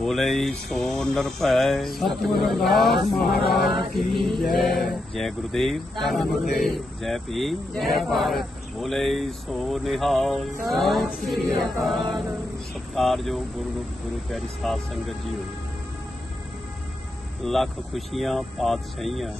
ਬੋਲੇ ਸੋ ਨਿਰਭੈ ਸਤਿਗੁਰੂ ਅਰਦਾਸ ਮਹਾਰਾਜ ਕੀ ਜੈ। ਜੈ ਗੁਰਦੇਵ। ਧੰਨ ਗੁਰਦੇਵ। ਜੈ ਭੀਮ ਜੈ ਭਾਰਤ। ਬੋਲੇ ਸੋ ਨਿਹਾਲ। ਸਤਿ ਸ੍ਰੀ ਅਕਾਲ। ਸਤਿਕਾਰਯੋਗ ਗੁਰੂ ਗੁਰੂ ਪਿਆਰੀ ਸਾਧ ਸੰਗਤ ਜੀ ਲੱਖ ਖੁਸ਼ੀਆਂ ਪਾਤਸ਼ਾਹੀਆਂ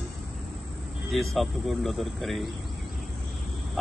ਜੇ ਸਤਿਗੁਰ ਨਦਰ ਕਰੇ।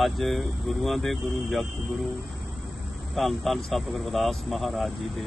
ਅੱਜ ਗੁਰੂਆਂ ਦੇ ਗੁਰੂ ਜਗਤ ਗੁਰੂ ਧੰਨ ਧੰਨ ਸਤਿਗੁਰ ਰਵਿਦਾਸ ਮਹਾਰਾਜ ਜੀ ਦੇ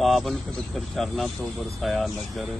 ਪਾਵਨ ਪਵਿੱਤਰ ਚਰਨਾਂ ਤੋਂ ਵਰਸਾਇਆ ਨਗਰ,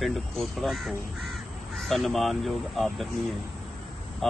ਪਿੰਡ ਖੋਤੜਾ ਤੋਂ ਸਨਮਾਨਯੋਗ ਆਦਰਨੀਏ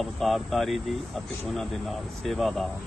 ਅਵਤਾਰਤਾਰੀ ਜੀ ਅਤੇ ਉਹਨਾਂ ਦੇ ਨਾਲ ਸੇਵਾਦਾਰ।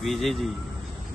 ਵਿਜੇ ਜੀ,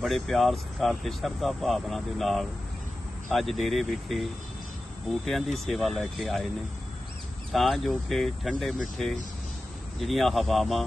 ਬੜੇ ਪਿਆਰ, ਸਤਿਕਾਰ ਤੇ ਸ਼ਰਧਾ ਭਾਵਨਾ ਦੇ ਨਾਲ ਅੱਜ ਡੇਰੇ ਵਿਖੇ ਬੂਟਿਆਂ ਦੀ ਸੇਵਾ ਲੈ ਕੇ ਆਏ ਨੇ। ਤਾਂ ਜੋ ਕਿ ਠੰਡੇ ਮਿੱਠੇ ਜਿਹੜੀਆਂ ਹਵਾਵਾਂ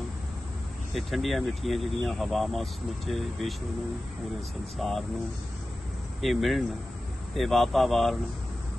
ਤੇ ਠੰਡੀਆਂ ਮਿੱਠੀਆਂ ਜਿਹੜੀਆਂ ਹਵਾਵਾਂ ਸਮੁੱਚੇ ਵਿਸ਼ਵ ਨੂੰ, ਪੂਰੇ ਸੰਸਾਰ ਨੂੰ ਇਹ ਮਿਲਣ ਤੇ ਵਾਤਾਵਰਣ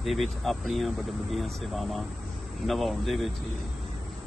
ਦੇ ਵਿੱਚ ਆਪਣੀਆਂ ਵੱਡ ਵੱਡੀਆਂ ਸੇਵਾਵਾਂ ਨਿਭਾਉਣ ਦੇ ਵਿੱਚ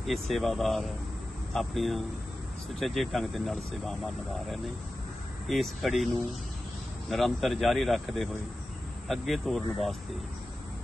ਇਹ ਸੇਵਾਦਾਰ ਆਪਣੀਆਂ ਸੁਚੱਜੇ ਢੰਗ ਦੇ ਨਾਲ ਸੇਵਾਵਾਂ ਨਿਭਾ ਰਹੇ ਨੇ। ਇਸ ਕੜੀ ਨੂੰ ਨਿਰੰਤਰ ਜਾਰੀ ਰੱਖਦੇ ਹੋਏ ਅੱਗੇ ਤੋਰਨ ਵਾਸਤੇ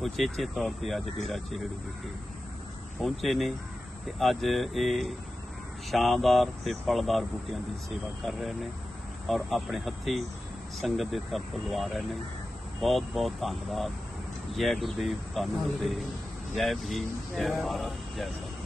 ਉਚੇਚੇ ਤੌਰ ਤੇ ਅੱਜ ਡੇਰਾ ਚਿਹੜੂ ਵਿਖੇ ਪਹੁੰਚੇ ਨੇ ਤੇ ਅੱਜ ਇਹ ਸ਼ਾਨਦਾਰ ਤੇ ਫਲਦਾਰ ਬੂਟਿਆਂ ਦੀ ਸੇਵਾ ਕਰ ਰਹੇ ਨੇ ਔਰ ਆਪਣੇ ਹੱਥੀ ਸੰਗਤ ਦੇ ਤਰਫ ਲਵਾ ਰਹੇ ਨੇ। ਬਹੁਤ ਬਹੁਤ ਧੰਨਵਾਦ। ਜੈ ਗੁਰਦੇਵ ਧੰਨ ਗੁਰਦੇਵ। ਜੈ ਭੀਮ ਜੈ ਭਾਰਤ ਜੈ ਸਤਿਗੁਰੂ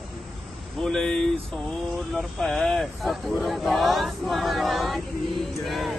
ਬੋਲੇ ਸੋ ਨਰਭੈ। ਸਤਿਗੁਰੂ ਅਰਦਾਸ ਮਹਾਰਾਜ ਕੀ ਜੈ।